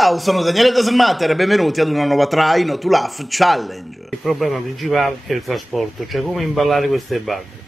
Ciao, sono Daniele Daselmater e benvenuti ad una nuova Traino to Laugh Challenge. Il problema principale è il trasporto, cioè come imballare queste barche.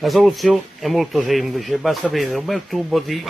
La soluzione è molto semplice, basta prendere un bel tubo di...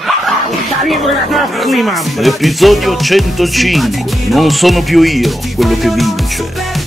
Episodio 105. Non sono più io quello che vince.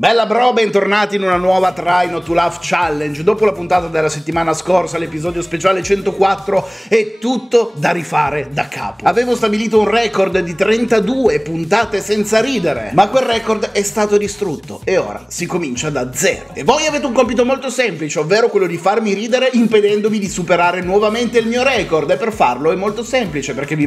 Bella bro, bentornati in una nuova Traino to Love Challenge. Dopo la puntata della settimana scorsa, l'episodio speciale 104, è tutto da rifare da capo. Avevo stabilito un record di 32 puntate senza ridere, ma quel record è stato distrutto e ora si comincia da zero. E voi avete un compito molto semplice, ovvero quello di farmi ridere impedendomi di superare nuovamente il mio record. E per farlo è molto semplice, perché vi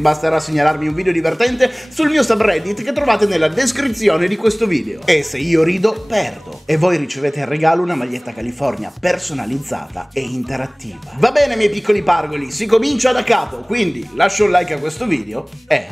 basterà segnalarmi un video divertente sul mio subreddit che trovate nella descrizione di questo video. E se io rido, perdo e voi ricevete in regalo una maglietta California personalizzata e interattiva. Va bene miei piccoli pargoli, si comincia da capo, quindi lascio un like a questo video e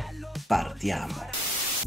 partiamo.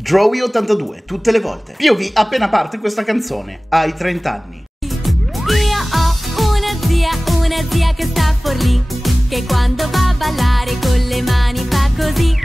Drowy82, tutte le volte. POV appena parte questa canzone, hai 30 anni. Io ho una zia, una zia che sta a Forlì, che quando va a ballare con le mani fa così,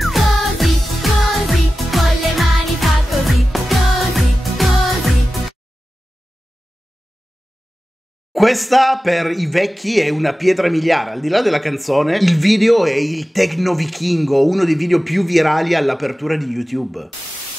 Questa per i vecchi è una pietra miliare, al di là della canzone, il video è il Tecno Vichingo, uno dei video più virali all'apertura di YouTube.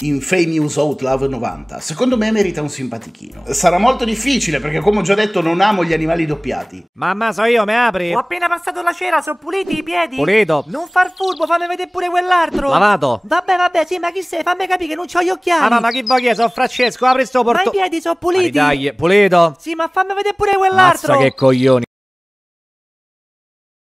Infamous Outlaw 90. Secondo me merita un simpatichino. Sarà molto difficile perché come ho già detto non amo gli animali doppiati. Mamma, so io, mi apri? Ho appena passato la cera, sono puliti i piedi? Pulito. Non far furbo, fammi vedere pure quell'altro. Lavato. Vabbè, vabbè, sì, ma chi sei? Fammi capire che non c'ho gli occhiali. Ah, no, ma chi vuoi che sono Francesco? Apri sto Ma porto... i piedi sono puliti. Dai, pulito. Sì, ma fammi vedere pure quell'altro. Mazza che coglioni.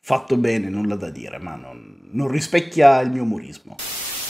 Fatto bene, nulla da dire, ma non, non rispecchia il mio umorismo.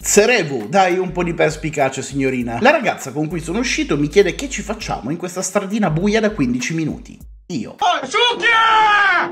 Serevu, dai un po' di perspicacia signorina. La ragazza con cui sono uscito mi chiede che ci facciamo in questa stradina buia da 15 minuti. Io. Succhia!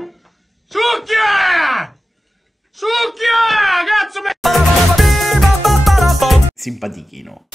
Succhia! Succhia! Cazzo me... simpatichino.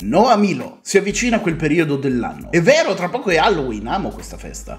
Noah Milo si avvicina a quel periodo dell'anno. È vero, tra poco è Halloween, amo questa festa.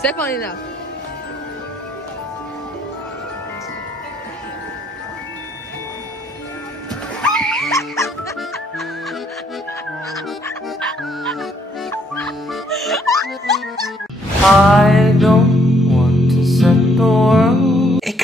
Second enough. I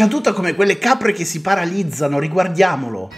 È caduta come quelle capre che si paralizzano, riguardiamolo.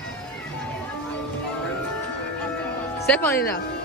Second enough. Bello.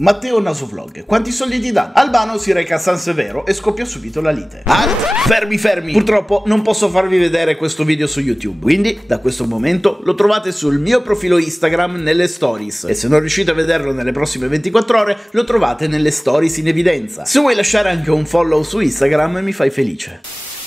Matteo Nasovlog, quanti soldi ti dà? Albano si reca a San Severo e scoppia subito la lite. Alt, fermi fermi! Purtroppo non posso farvi vedere questo video su YouTube, quindi da questo momento lo trovate sul mio profilo Instagram nelle stories e se non riuscite a vederlo nelle prossime 24 ore lo trovate nelle stories in evidenza. Se vuoi lasciare anche un follow su Instagram mi fai felice.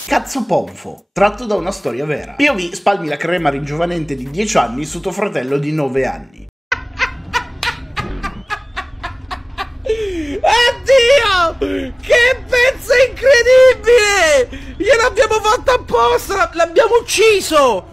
Cazzo Ponfo, tratto da una storia vera. POV spalmi la crema ringiovanente di 10 anni su tuo fratello di 9 anni. Che pezzo incredibile! Gliel'abbiamo fatto apposta! L'abbiamo ucciso!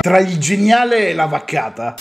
Tra il geniale e la vaccata.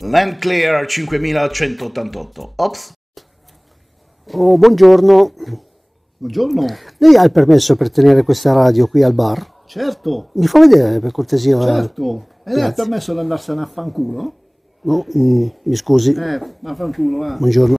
Land Clear 5188. Ops. Oh, buongiorno. Buongiorno, Lei ha il permesso per tenere questa radio qui al bar? certo, Mi fa vedere per cortesia? certo. E lei ha permesso di andarsene a fanculo? No, mm, mi scusi. Eh, a fanculo, eh. Buongiorno.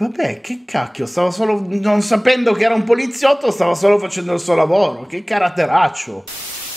Vabbè, che cacchio, stava solo. Non sapendo che era un poliziotto, stava solo facendo il suo lavoro. Che caratteraccio.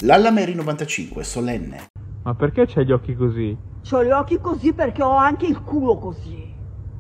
L'Allameri 95, solenne. Ma perché c'hai gli occhi così? Ho gli occhi così perché ho anche il culo così.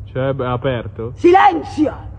Cioè, beh, aperto? Silenzio!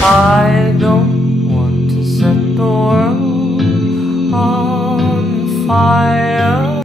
I don't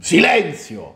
Silenzio!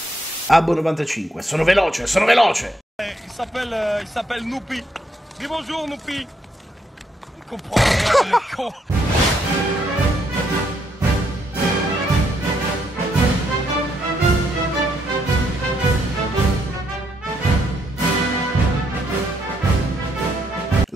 Abbo 95, sono veloce, sono veloce! Il s'appelle, il s'appelle Noupi. Dis bonjour Noupi. Il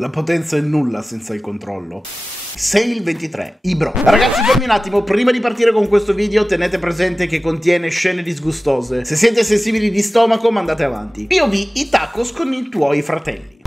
La potenza è nulla senza il controllo. Sei il 23, Ibro. Ragazzi, fermi un attimo. Prima di partire con questo video, tenete presente che contiene scene disgustose. Se siete sensibili di stomaco, mandate avanti. POV i tacos con i tuoi fratelli.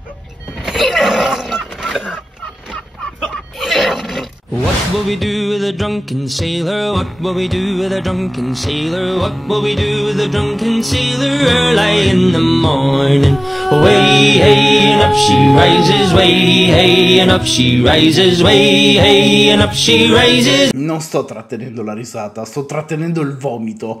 We do with a drunken sailor? What will we do with a drunken sailor? What will we do with a drunken sailor early in the morning? Way hey and up she rises, way hey and up she rises, way hey and up she rises. Non sto trattenendo la risata, sto trattenendo il vomito.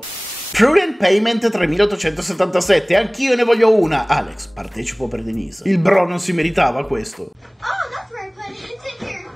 Prudent Payment 3877, anch'io ne voglio una. Alex, partecipo per Denise. Il bro non si meritava questo. Oh, that's where I put it. It's in here.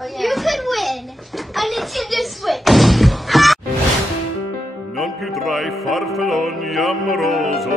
You could win a Nintendo Switch. Non più tra i farfalloni amoroso,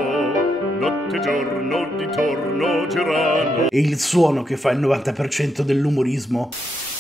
notte e giorno di torno girano. E il suono che fa il 90% dell'umorismo.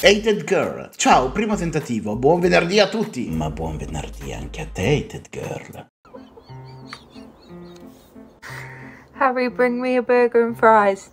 Hated Girl. Ciao, primo tentativo. Buon venerdì a tutti. Ma buon venerdì anche a te, Hated Girl. Harry, bring me a burger and fries.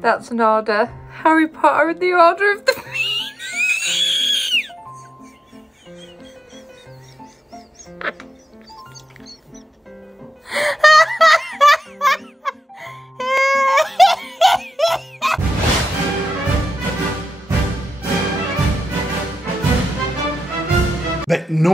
That's an order. Harry Potter and the Order of the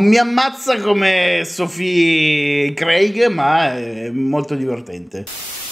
mi ammazza come Sophie Craig, ma è molto divertente.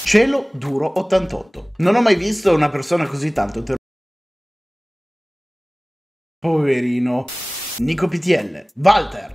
Cielo duro 88. Non ho mai visto una persona così tanto ter- Poverino. Nico PTL. Walter.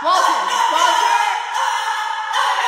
Walter. Walter.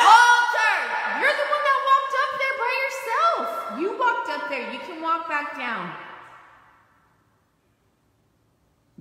Walter. You're the one that walked up there by yourself. You walked up there. You can walk back down.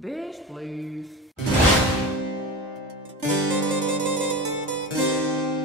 Bitch, please.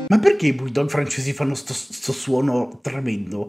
Ma perché i bulldog francesi fanno sto, sto suono tremendo?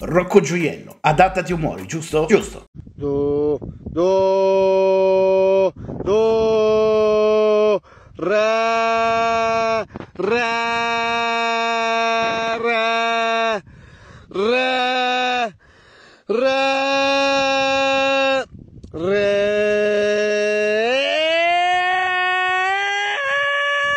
Rocco Gioiello. Adattati o muori, giusto? Giusto. Do, do,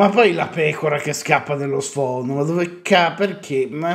Ma poi la pecora che scappa nello sfondo, ma dove ca... perché? Ma,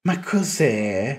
ma cos'è?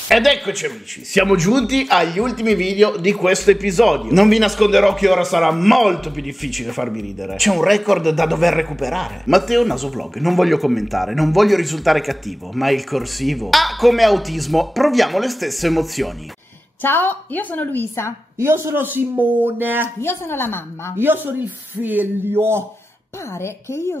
Ed eccoci amici, siamo giunti agli ultimi video di questo episodio. Non vi nasconderò che ora sarà molto più difficile farvi ridere. C'è un record da dover recuperare. Matteo Nasovlog, non voglio commentare, non voglio risultare cattivo, ma il corsivo ha come autismo, proviamo le stesse emozioni. Ciao, io sono Luisa. Io sono Simone. Io sono la mamma. Io sono il figlio. Pare che io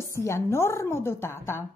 sia normodotata.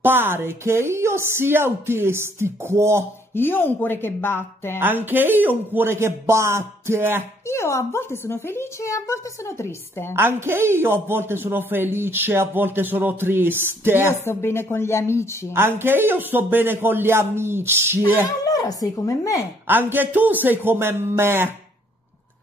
Pare che io sia autistico. Io ho un cuore che batte. Anche io ho un cuore che batte. Io a volte sono felice e a volte sono triste. Anche io a volte sono felice, a volte sono triste. Io sto bene con gli amici. Anche io sto bene con gli amici. Ah, allora sei come me. Anche tu sei come me.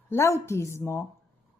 L'autismo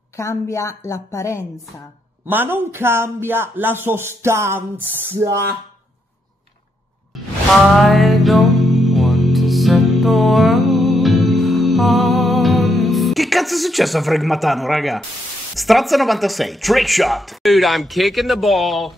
cambia l'apparenza. Ma non cambia la sostanza. I don't want to set the world on Che cazzo è successo a Fregmatano, raga? Strazza 96, trick shot. Dude, I'm kicking the ball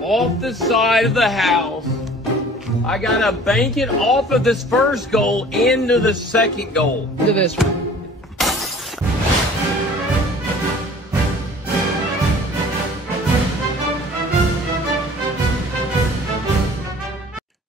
off the side of the house. I gotta bank it off of this first goal into the second goal. To this one.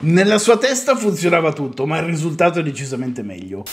Nella sua testa funzionava tutto, ma il risultato è decisamente meglio.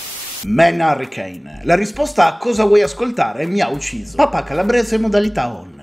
Man Hurricane. La risposta a cosa vuoi ascoltare mi ha ucciso. Papà calabrese modalità on.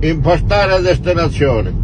Impostare destinazione.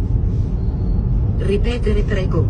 Ripetere prego.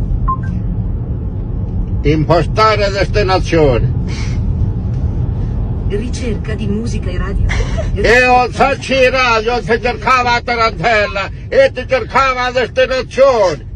Impostare destinazione. Ricerca di musica e radio. E non facci radio, si cercava la tarantella e ti cercava la destinazione.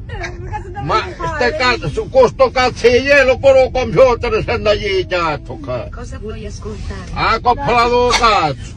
Ma ste cazzo, su questo cazziglielo con un computer se non gli dato, cazzo. Cosa vuoi ascoltare? Ha comprato un cazzo.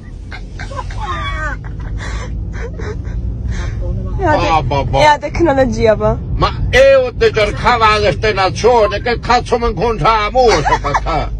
Ah, babà. È la tecnologia, pa. Ma io ti cercava la destinazione, che cazzo mi incontra la musica, cazzo?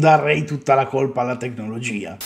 Darei tutta la colpa alla tecnologia.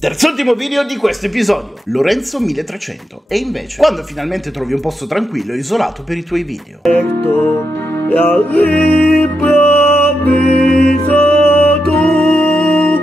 Terzultimo video di questo episodio, Lorenzo 1300. E invece, quando finalmente trovi un posto tranquillo e isolato per i tuoi video. All'improvviso tu,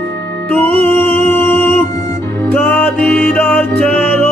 tu, cadi dal cielo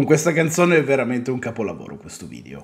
Con questa canzone è veramente un capolavoro questo video.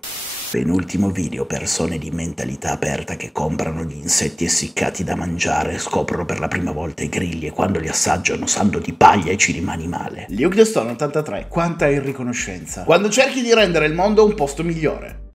Penultimo video, persone di mentalità aperta che comprano gli insetti essiccati da mangiare e scoprono per la prima volta i grilli e quando li assaggiano sanno di paglia e ci rimani male. Luke The Stone 83, quanta irriconoscenza. Quando cerchi di rendere il mondo un posto migliore.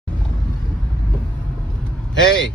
Hey,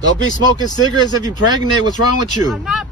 don't be smoking cigarettes if you're pregnant. What's wrong with you? not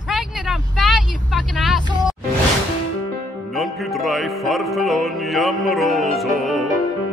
Non più tra i farfalloni amoroso,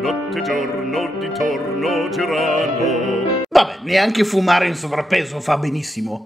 notte e giorno di torno girano. Vabbè, neanche fumare in sovrappeso fa benissimo.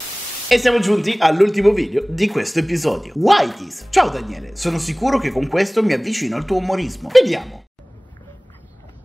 E siamo giunti all'ultimo video di questo episodio. Whiteys! Ciao Daniele, sono sicuro che con questo mi avvicino al tuo umorismo. Vediamo.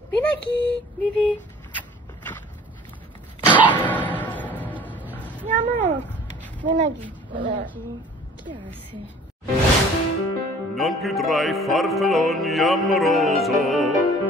Qui, Vivi. Andiamo. Vieni qui. Vieni qui. Non più tra i farfalloni amoroso,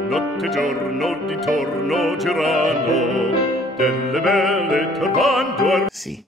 notte e giorno di torno girano, delle belle turbando Sì.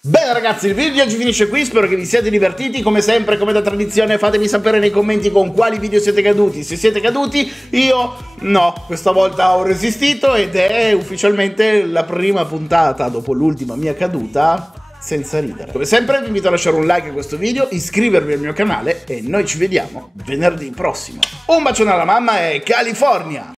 Bene ragazzi, il video di oggi finisce qui, spero che vi siate divertiti, come sempre, come da tradizione, fatemi sapere nei commenti con quali video siete caduti, se siete caduti, io no, questa volta ho resistito ed è ufficialmente la prima puntata dopo l'ultima mia caduta senza ridere. Come sempre vi invito a lasciare un like a questo video, iscrivervi al mio canale e noi ci vediamo venerdì prossimo. Un bacione alla mamma e California!